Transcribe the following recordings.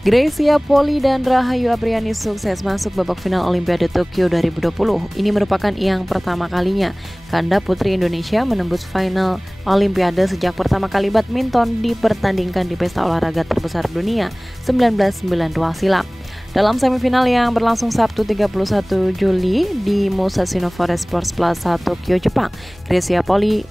Gracia Poli dan Rahayu Apriani sukses masuk babak final Olimpiade Tokyo 2020. Ini merupakan yang pertama kalinya ganda putri Indonesia menembus final Olimpiade sejak pertama kali badminton dipertandingkan di pesta olahraga terbesar dunia 1992 silam. Dalam semifinal yang berlangsung Sabtu 31 Juli di Musashino Forest Sports Plaza Tokyo, Jepang, Gracia Poli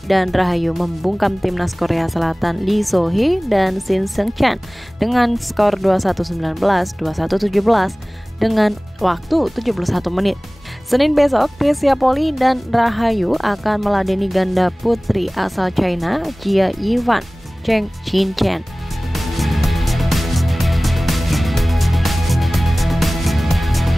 dan Rahayu membungkam timnas Korea Selatan Lee So-hee dan Shin Seung-chan dengan skor 21-19, 21-17 dengan waktu 71 menit. Senin besok, Gracia Poli dan Rahayu akan meladeni ganda putri asal China, Jia Yiwan, Cheng Chin Chen